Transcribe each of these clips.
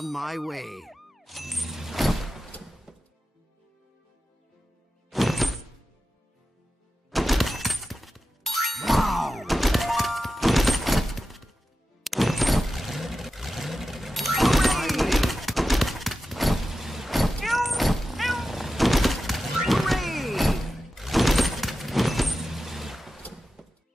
On my way.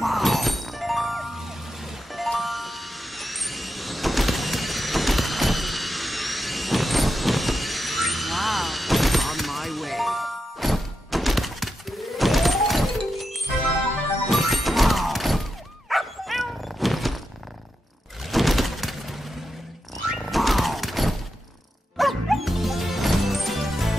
Wow!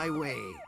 My way.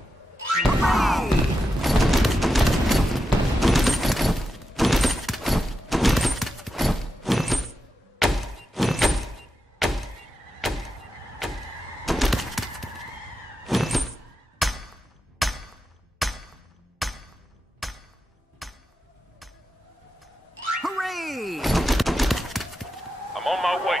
wait.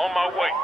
on my way.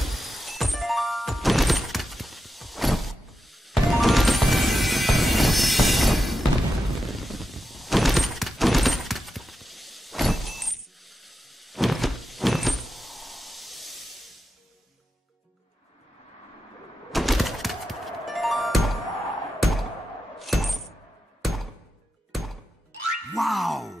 Wow!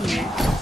你们。